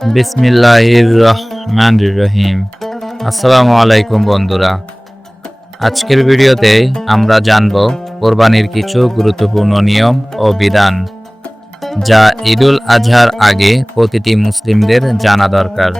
বিসমিল্লাহির রহমান রহিম। আসসালামু আলাইকুম বন্ধুরা। আজকের ভিডিওতে আমরা জানব কোরবানির কিছু গুরুত্বপূর্ণ নিয়ম ও বিধান, যা ঈদুল আজহার আগে প্রতিটি মুসলিমদের জানা দরকার।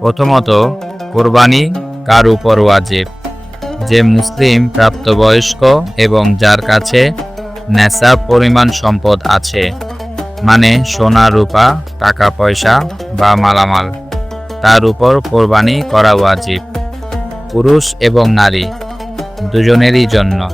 প্রথমত, কোরবানি কার উপর ওয়াজিব। যে মুসলিম প্রাপ্তবয়স্ক এবং যার কাছে নেশা পরিমাণ সম্পদ আছে। মানে সোনা, রূপা, টাকা, পয়সা বা মালামাল। তার উপর কোরবানি করা ওয়াজিব। পুরুষ এবং নারী দুজনেরই জন্য।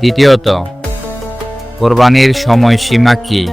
দ্বিতীয়ত, কোরবানির সময়সীমা কি?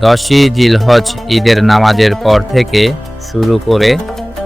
দশই জিলহজ ঈদের নামাজের পর থেকে শুরু করে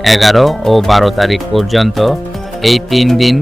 এগারো ও বারো তারিখ পর্যন্ত এই তিন দিন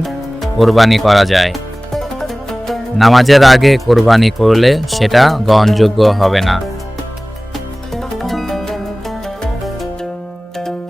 কোরবানি করা যায়। নামাজের আগে কোরবানি করলে সেটা গ্রহণযোগ্য হবে না।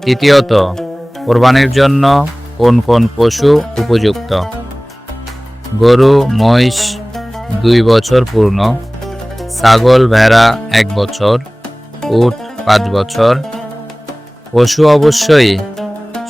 তৃতীয়ত, কোরবানির জন্য কোন কোন পশু উপযুক্ত? গরু, মহিষ দুই বছর পূর্ণ, ছাগল, ভেড়া এক বছর, উট পাঁচ বছর। পশু অবশ্যই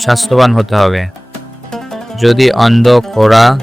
স্বাস্থ্যবান হতে হবে। যদি অন্ধ খোড়া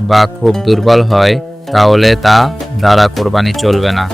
বা খুব দুর্বল হয়, তাহলে তা দ্বারা কোরবানি চলবে না।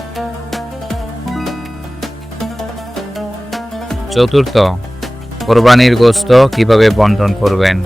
চতুর্থ, কোরবানির গোস্ত কীভাবে বন্টন করবেন?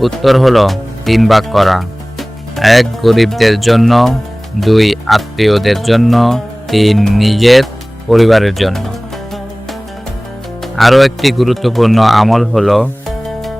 উত্তর হলো, তিন ভাগ করা। এক গরিবদের জন্য, দুই আত্মীয়দের জন্য, তিন নিজের পরিবারের জন্য। আরও একটি গুরুত্বপূর্ণ আমল হলো,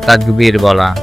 তাকবীর বলা।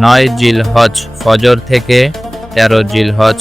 নয় জিলহজ ফজর থেকে তেরো জিলহজ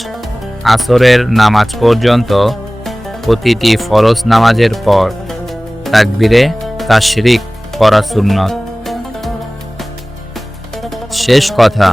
আসরের নামাজ পর্যন্ত প্রতিটি ফরজ নামাজের পর তাকবীরে তাশরিক করা সুন্নত। শেষ কথা,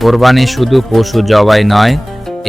কোরবানি শুধু পশু জবাই নয়,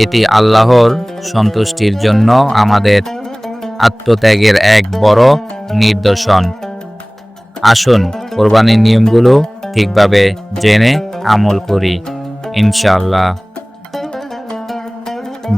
এটি আল্লাহর সন্তুষ্টির জন্য আমাদের আত্মত্যাগের এক বড় নিদর্শন। আসুন, কোরবানির নিয়মগুলো ঠিকভাবে জেনে আমল করি ইনশাল্লাহ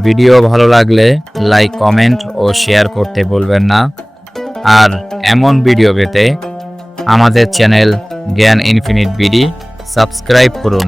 ভিডিও ভালো লাগলে লাইক, কমেন্ট ও শেয়ার করতে বলবেন না। আর এমন ভিডিও পেতে আমাদের চ্যানেল জ্ঞান ইনফিনিট বিডি সাবস্ক্রাইব করুন।